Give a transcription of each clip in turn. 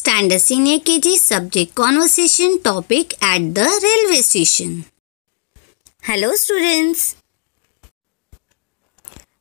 Standard Senior KG subject conversation topic at the railway station. Hello students.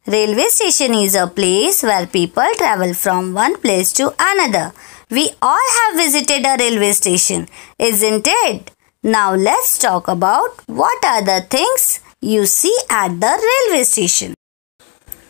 Railway station is a place where people travel from one place to another. We all have visited a railway station, isn't it? Now let's talk about what are the things you see at the railway station.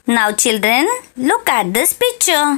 Now children, look at this picture.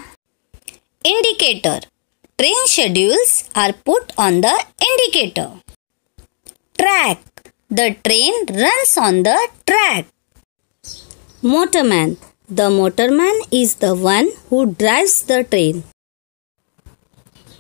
Indicator. Train schedules are put on the indicator. Track. The train runs on the track. Motorman. The motorman is the one who drives the train.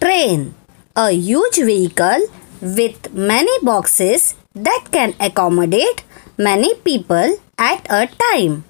Train. A huge vehicle with many boxes that can accommodate many people at a time.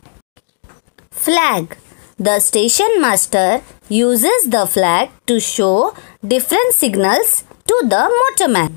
Flag. The station master uses the flag to show different signals to the motorman.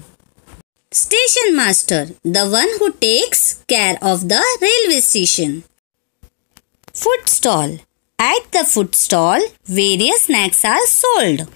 Station master, the one who takes care of the railway station. Food stall. At the food stall, various snacks are sold.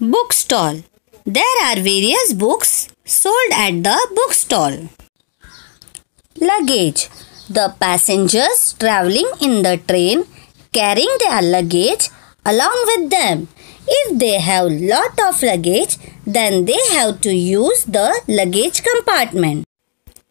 Book stall. There are various books sold at the bookstall. Luggage. The passengers traveling in the train carrying their luggage along with them. If they have lot of luggage, then they have to use the luggage compartment.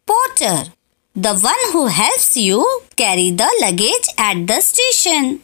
Porter, the one who helps you carry the luggage at the station.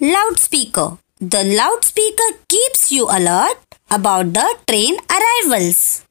Loudspeaker, the loudspeaker keeps you alert about the train arrivals.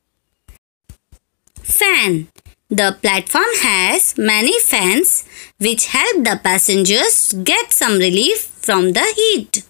Fan, the platform has many fans which help the passengers get some relief from the heat.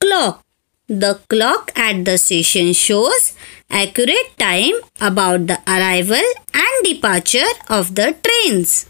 Clock. The clock at the station shows accurate time about the arrival and departure of the trains.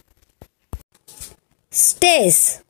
Stairs.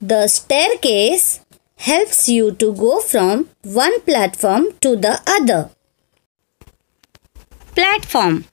The staircase helps you to go from one platform to the other. Platform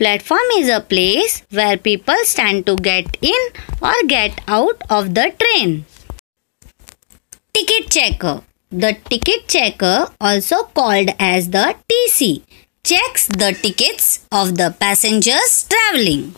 Platform is a place where people stand to get in or get out of the train. Ticket checker. The ticket checker, also called as the TC, checks the tickets of the passengers traveling.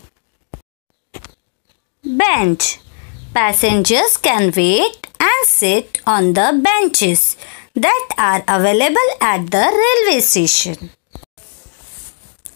Bench. Passengers can wait and sit on the benches that are available at the railway station.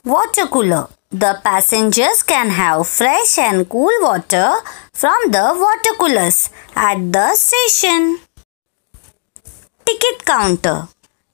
Water cooler. The passengers can have fresh and cool water from the water coolers at the station. Ticket counter.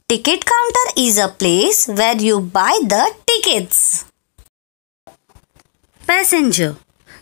Ticket counter is a place where you buy the tickets. Passenger.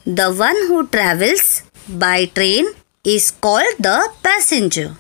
The one who travels by train is called the passenger.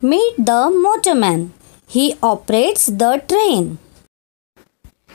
Meet the motorman. He operates the train.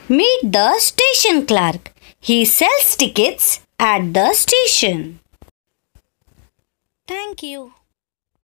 Meet the station clerk. He sells tickets at the station. Thank you.